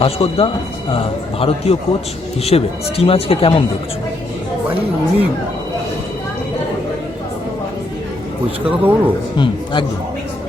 ভাস্করদা ভারতীয় কোচ হিসেবে স্টিমাজকে কেমন দেখছ? ভাই উনি পরিষ্কার কথা বলব? হুম একদম।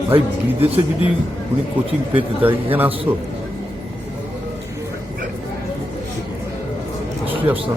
ভাই বিদেশে যদি উনি কোচিং পেতে তাই এখানে আসতো আসতো।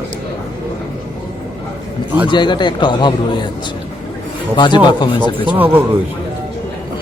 এই জায়গাটা একটা অভাব রয়ে যাচ্ছে। বাজে পেছনে। অভাব রয়েছে।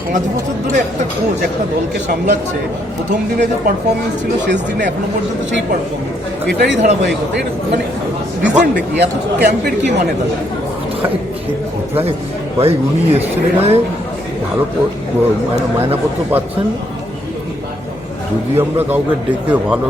পাঁচ বছর ধরে একটা কোচ একটা দলকে সামলাচ্ছে। প্রথম দিনে যে পারফরমেন্স ছিল, শেষ দিনে এখনও পর্যন্ত সেই পারফরমেন্স এটারই ধারাবাহিকতা। এর মানে রিজনটা কি? এত ক্যাম্পের কি মানে তাহলে? ভাই উনি এসছেন এখানে ভালো মানে মায়নাপত্র পাচ্ছেন। যদি আমরা কাউকে ডেকে ভালো,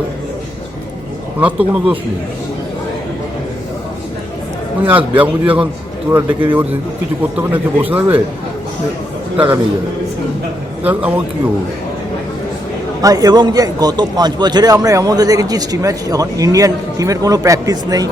ওনার তো কোনো দোষ নেই। উনি আসবে। আমি যদি এখন তোরা ডেকে দিয়ে কিছু করতে হবে না বসে থাকবে? টাকা নিয়ে যাবে। তাহলে আমার কী হব? হ্যাঁ এবং যে গত পাঁচ বছরে আমরা এমন দেখেছি স্টিমের যখন ইন্ডিয়ান টিমের কোনো প্র্যাকটিস নেই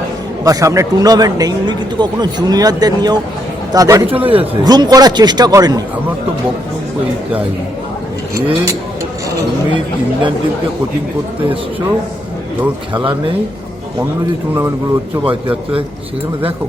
বা সামনে টুর্নামেন্ট নেই উনি কিন্তু কখনো জুনিয়রদের নিয়েও তাদের চলে যাচ্ছে। গ্রুম করার চেষ্টা করেননি। আমার তো বক্তব্য এইটাই যে তুমি ইন্ডিয়ান টিমকে কোচিং করতে এসছো যখন খেলা নেই অন্য যে টুর্নামেন্টগুলো হচ্ছে বা যাচ্ছে সেখানে দেখো।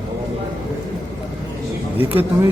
দেখে তুমি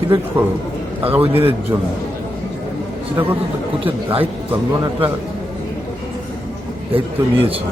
সিলেক্ট করো, আগামী দিনের জন্য। সেটা কত কোচের দায়িত্ব? আমি যখন একটা দায়িত্ব নিয়েছি।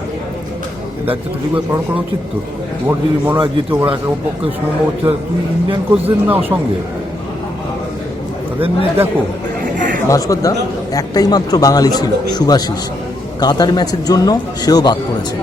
দায়িত্বটা ঠিকভাবে পালন করা উচিত তো। তোমার যদি মনে হয় যে তোমার একা পক্ষে সম্ভব হচ্ছে, তুমি ইন্ডিয়ান কোচদের নাও সঙ্গে। তাদের নিয়ে দেখো। ভাস্করদা একটাই মাত্র বাঙালি ছিল সুভাষিস কাতার ম্যাচের জন্য সেও বাদ পড়েছে।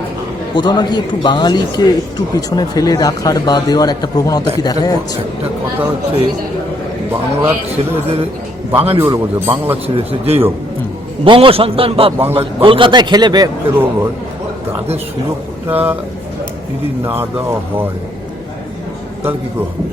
কোথাও নাকি একটু বাঙালিকে একটু পিছনে ফেলে রাখার বা দেওয়ার একটা প্রবণতা কি দেখা যাচ্ছে? একটা কথা হচ্ছে বাংলার ছেলেদের বাঙালি বলে বলছে বাংলার ছেলে সে যেই হোক। বঙ্গ সন্তান বা বাংলা- কলকাতায় খেলে তাদের সুযোগটা যদি না দেওয়া হয় তাহলে কী করে হবে?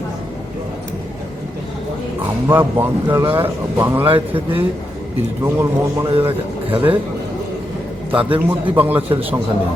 আমরা বাংলারা বাংলায় থেকে ইস্টবেঙ্গল মোহনবাগানে যারা খেলে তাদের মধ্যেই বাংলা ছেলের সংখ্যা নেই।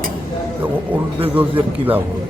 তো ও- অন্যদের দোষ দিয়ে কী লাভ হবে?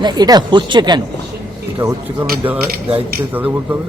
না এটা হচ্ছে কেন? এটা হচ্ছে কারণ যারা দায়িত্বে তাদের বলতে হবে।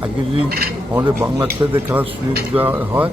আজকে যদি আমাদের বাংলার ছেলেদের খেলার সুযোগ দেওয়া হয়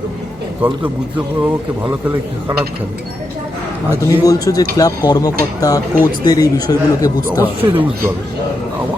তাহলে তো বুঝতে পারব কে ভালো খেলে খারাপ খেলে? আর তুমি বলছো যে ক্লাব কর্মকর্তা কোচদের এই বিষয়গুলোকে বুঝতে হবে। অবশ্যই বুঝতে হবে।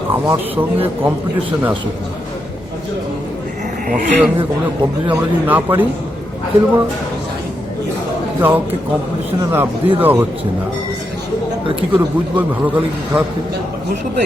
আমার সঙ্গে কম্পিটিশনে আসুক না আমার সঙ্গে কোনো কম্পিটিশন আমরা যদি না পারি খেলব না। কিন্তু আমাকে না না দেওয়া হচ্ছে না। কী করে বুঝব? আমি ভালো কালে কি খারাপ খেলি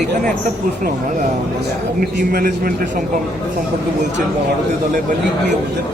এখানে একটা প্রশ্ন আমার মানে আপনি টিম ম্যানেজমেন্টের সম্পর্কে সম্পর্কে বলছেন বা ভারতীয় দলে বা লিগ নিয়ে বলছেন।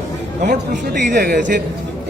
আমার প্রশ্নটা এই জায়গায় আছে,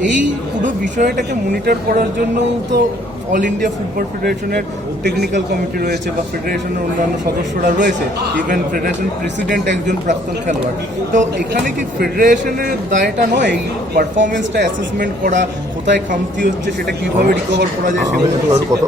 এই পুরো বিষয়টাকে মনিটর করার জন্য তো অল ইন্ডিয়া ফুটবল ফেডারেশনের টেকনিক্যাল কমিটি রয়েছে বা ফেডারেশনের অন্যান্য সদস্যরা রয়েছে ইভেন ফেডারেশন প্রেসিডেন্ট একজন প্রাক্তন খেলোয়াড়। তো এখানে কি ফেডারেশনের দায়টা নয়? এই পারফরমেন্সটা অ্যাসেসমেন্ট করা কোথায় খামতি হচ্ছে সেটা কীভাবে রিকভার করা যায় কথা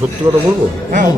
সত্যি কথা বলব? হ্যাঁ।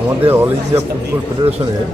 আমাদের অল ইন্ডিয়া ফুটবল ফেডারেশনের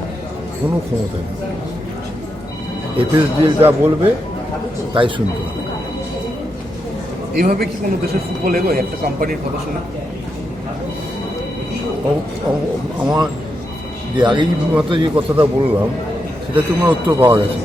কোনো ক্ষমতা নেই। এফএসডি যা বলবে তাই শুনতে হবে। এইভাবে কি কোনো দেশের ফুটবল এগোয়? একটা কোম্পানির কথা শুনে। আমার যে আগেই মাত্র যে কথাটা বললাম সেটা তোমার উত্তর পাওয়া গেছে?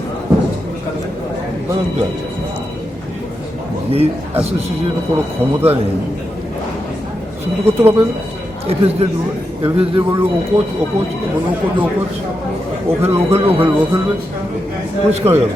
যে অ্যাসোসিয়েশনের কোনো ক্ষমতা নেই। সেগুলো করতে পারবে না। এফএসডি এফএসডি বলবে ও কোচ ও কোচ বলবে ও কোচ ও কোচ ও খেলবে ও খেলবে ও খেলবে ও খেলবে। পরিষ্কার হয়ে গেল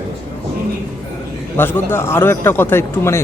ভাস্করদা আরও একটা কথা একটু মানে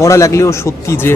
করা লাগলেও সত্যি যে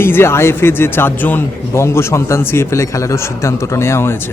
এই যে আইএফএ যে চারজন বঙ্গ সন্তান সিএফএলে খেলারও সিদ্ধান্তটা নেওয়া হয়েছে।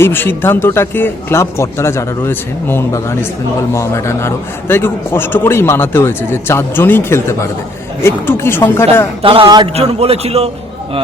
এই সিদ্ধান্তটাকে ক্লাব কর্তারা যারা রয়েছেন মোহনবাগান ইস্ট বেঙ্গল মোহামেডান আরও তাদেরকে খুব কষ্ট করেই মানাতে হয়েছে যে চারজনই খেলতে পারবে। একটু কি সংখ্যাটা তারা আটজন বলেছিল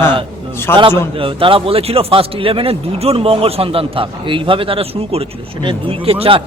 হ্যাঁ, তারা। তারা বলেছিল ফার্স্ট ইলেভেনে দুজন বঙ্গ সন্তান থাক। এইভাবে তারা শুরু করেছিল। সেটা দুইকে চার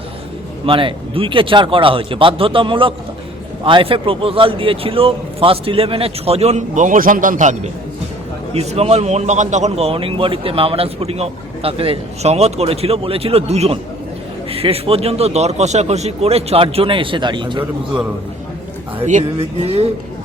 মানে দুইকে চার করা হয়েছে। বাধ্যতামূলক আইএফএ প্রপোজাল দিয়েছিল ফার্স্ট ইলেভেনে ছজন বঙ্গ সন্তান থাকবে। ইস্টবেঙ্গল মোহনবাগান তখন গভর্নিং বডিতে মামারান স্পোর্টিংও তাকে সঙ্গত করেছিল বলেছিল দুজন। শেষ পর্যন্ত দর কষাকষি করে চারজনে এসে দাঁড়িয়েছে। ইয়ে-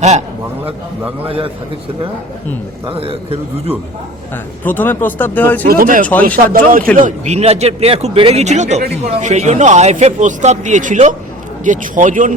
হ্যাঁ। বাংলা বাংলা যারা থাকে সেটা তারা খেলবে দুজন। হ্যাঁ, প্রথমে প্রস্তাব দেওয়া হয়েছিল যে ছয় ভিন রাজ্যের প্লেয়ার খুব বেড়ে গিয়েছিল তো। সেই জন্য আইএফএ প্রস্তাব দিয়েছিল যে ছজন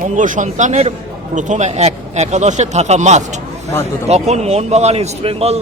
বঙ্গ সন্তানের প্রথম এক একাদশে থাকা মাস্ট তখন মোহনবাগান ইস্ট বেঙ্গল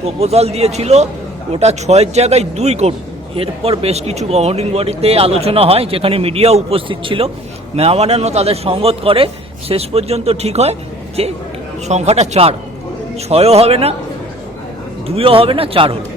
প্রপোজাল দিয়েছিল ওটা ছয়ের জায়গায় দুই করুন। এরপর বেশ কিছু গভর্নিং বডিতে আলোচনা হয় যেখানে মিডিয়া উপস্থিত ছিল। মেহমানানও তাদের সঙ্গত করে শেষ পর্যন্ত ঠিক হয় যে সংখ্যাটা চার। ছয়ও হবে না দুইও হবে না চার হবে।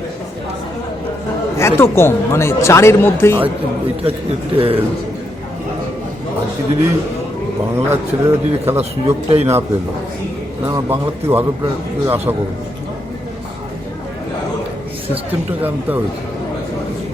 এত কম মানে চারের মধ্যেই আজকে যদি বাংলার ছেলেরা যদি খেলার সুযোগটাই না পেল না আমরা বাংলার থেকে ভালো প্লেয়ার আশা করব। সিস্টেমটা জানতে হয়েছে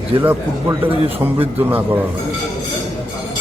জেলা ফুটবলটাকে যদি সমৃদ্ধ না করা হয়,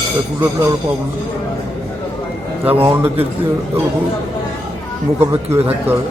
তাহলে ফুটবল আমরা পাবো না। তারপর আমাদের মুখাপেক্ষি হয়ে থাকতে হবে।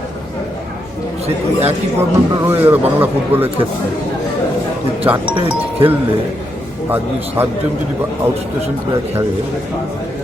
সেটি একই প্রবলেমটা রয়ে গেল বাংলা ফুটবলের ক্ষেত্রে। চারটে খেললে যদি সাতজন যদি আউটস্টেশন প্লেয়ার খেলে,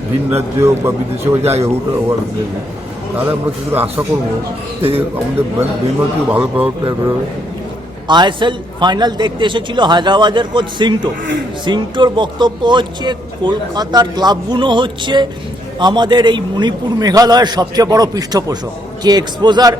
ভিন রাজ্য হোক বা বিদেশে হোক, যাই হোক তাহলে আমরা কি করে আশা করব আমাদের বেঙ্গল থেকে ভালো ভালো প্লেয়ার বেরোবে? আইএসএল ফাইনাল দেখতে এসেছিল হায়দ্রাবাদের কোচ সিংটো সিংটোর বক্তব্য হচ্ছে, কলকাতার ক্লাবগুলো হচ্ছে আমাদের এই মণিপুর মেঘালয়ের সবচেয়ে বড় পৃষ্ঠপোষক। যে এক্সপোজার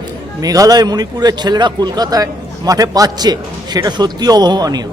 মেঘালয় মণিপুরের ছেলেরা কলকাতায় মাঠে পাচ্ছে, সেটা সত্যি অবমানীয়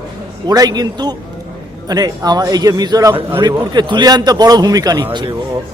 ওরাই কিন্তু মানে আমার এই যে মিজোরাম মণিপুরকে তুলে আনতে বড় ভূমিকা নিচ্ছে।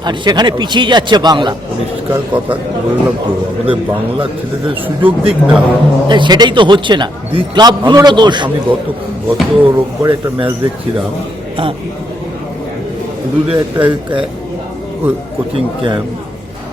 আর সেখানে পিছিয়ে যাচ্ছে বাংলা। পরিষ্কার কথা বললাম তো আমাদের বাংলা ছেলেদের সুযোগ দিক না। সেটাই তো হচ্ছে না। ক্লাবগুলোরও দোষ। আমি গত গত রোববারে একটা ম্যাচ দেখছিলাম। হ্যাঁ। দূরে একটা কোচিং ক্যাম্প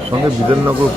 সঙ্গে বিধাননগর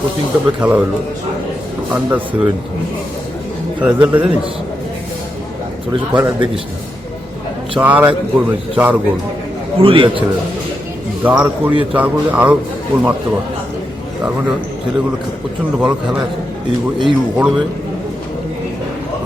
কোচিং ক্যাম্পে খেলা হলো আন্ডার সেভেন্টিন রেজাল্টটা জানিস? এসে খয়রা দেখিস না। চার এক গোল মেরেছে চার গোল। পুরুলিয়ার ছেলেরা দাঁড় করিয়ে চার গোল আরও গোল মারতে পারত। তার মানে ছেলেগুলো প্রচণ্ড ভালো খেলা আছে। এই এই গরমে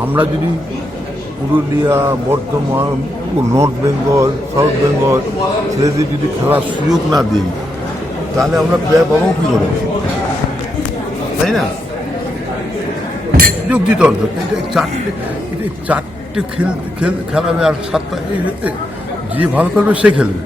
আমরা যদি Purulia Bardhaman North Bengal South Bengal ছেলেদের যদি খেলার সুযোগ না দিই তাহলে আমরা প্লেয়ার পাবো কী করে? তাই না? সুযোগ দিতে হবে এটা চারটে এটা চারটে খেল খেল খেলাবে আর সাতটা এই যে ভালো খেলবে সে খেলবে।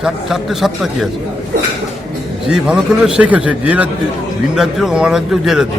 চার চারটে সাতটা কি আছে? যে ভালো খেলবে সে খেলছে যে রাজ্যে ভিন রাজ্য হোক, আমার রাজ্য যে রাজ্য।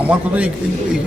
আমার কথা এই এই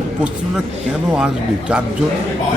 কেন আসবে? চারজন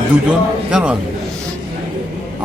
দুজন কেন আসবে?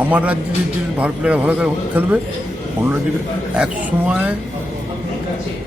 আমার রাজ্যে যে ভালো প্লেয়ার ভালো করে খেলবে অন্য রাজ্যে এক সময়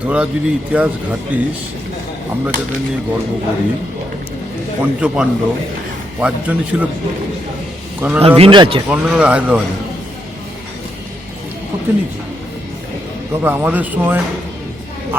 তোরা যদি ইতিহাস ঘাটিস আমরা যাদের নিয়ে গর্ব করি পঞ্চপাণ্ডব পাঁচজনই ছিল আর ভিন রাজ্যে। কর্ণাটক হায়দ্রাবাদে। তবে আমাদের সময়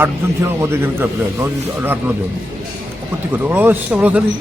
আটজন ছিল আমাদের এখানকার প্লেয়ার আট নজন আপত্তি করে ওরাও এসছে ওরা খেলি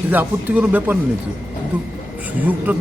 কিন্তু আপত্তি কোনো ব্যাপার নেই কিন্তু সুযোগটা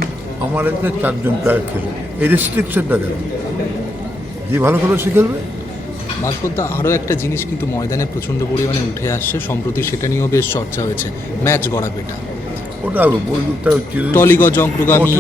আমার এখানে চারজন প্লেয়ার খেলে। এই রেস্ট্রিকশনটা কেন? যে ভালো খেলবে সে খেলবে? ভাস্করদা আরও একটা জিনিস কিন্তু ময়দানে প্রচণ্ড পরিমাণে উঠে আসছে সম্প্রতি সেটা নিয়েও বেশ চর্চা হয়েছে। ম্যাচ গড়া পেটা ওটা টলিগঞ্জ, অগ্রগামী,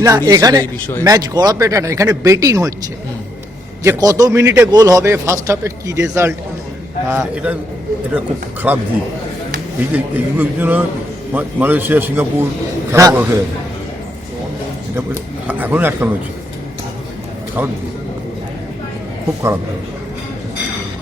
না এখানে ম্যাচ গড়া পেটা না এখানে বেটিং হচ্ছে। যে কত মিনিটে গোল হবে ফার্স্ট হাফের কি রেজাল্ট এটা এটা খুব খারাপ দিক। এই যে এইগুলোর জন্য মালয়েশিয়া সিঙ্গাপুর খেলা হ্যাঁ। হয়ে গেছে এটা বলে- আটকানো হচ্ছে। খারাপ দিক। খুব খারাপ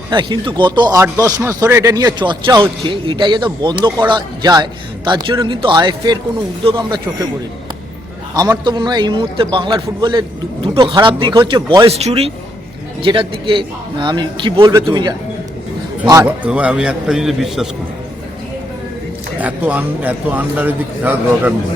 হ্যাঁ কিন্তু গত আট দশ মাস ধরে এটা নিয়ে চর্চা হচ্ছে এটা যাতে বন্ধ করা যায় তার জন্য কিন্তু আইএফএর কোনো উদ্যোগ আমরা চোখে পড়িনি। আমার তো মনে হয় এই মুহূর্তে বাংলার ফুটবলের দুটো খারাপ দিক হচ্ছে বয়স চুরি যেটার দিকে আমি কি বলবে তুমি আমি একটা জিনিস বিশ্বাস করি এত এত আন্ডারের দিকে খেলার দরকার নেই।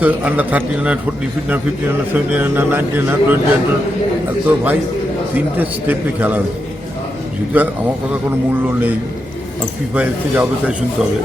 তো আন্ডার থার্টিন না ফোর্টি ফিফটিন ফিফটিন না সেভেন্টিন না নাইনটিন না টোয়েন্টি এত ভাই, তিনটে স্টেপে খেলা হচ্ছে যেটা আমার কথা কোনো মূল্য নেই। আর ফিফা এসে যাবে তাই শুনতে হবে।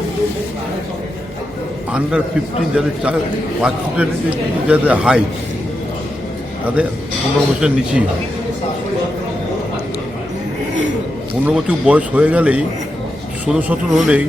আন্ডার ফিফটিন যাদের চার পাঁচ ফুটের যাদের হাইট তাদের পনেরো বছরের নিচেই হয় পনেরো বছর বয়স হয়ে গেলেই, ষোলো, সতেরো হলেই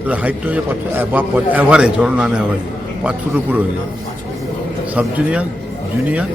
তাদের হাইটটা হয়ে যায় অ্যাভারেজ ধরো না অ্যাভারেজ পাঁচ ফুট উপরে হয়ে যায়। সাব জুনিয়ার জুনিয়ার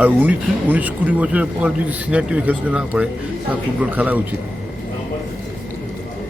আর উনিশ উনিশ কুড়ি বছরের পর যদি সিনিয়র টিমে খেলতে না পারে তার ফুটবল খেলা উচিত।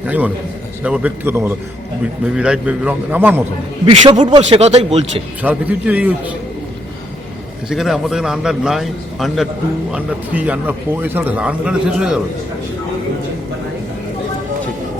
তাই মনে করি এটা আমার ব্যক্তিগত মত মেবি রাইট মেবি রং আমার মতো বিশ্ব ফুটবল সে কথাই বলছে। সারা পৃথিবীতে এই হচ্ছে। সেখানে আমাদের এখানে under nine under two under three under four এছাড়া আন্ডারে শেষ হয়ে গেল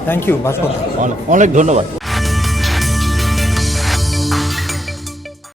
থ্যাংক ইউ অনেক ধন্যবাদ।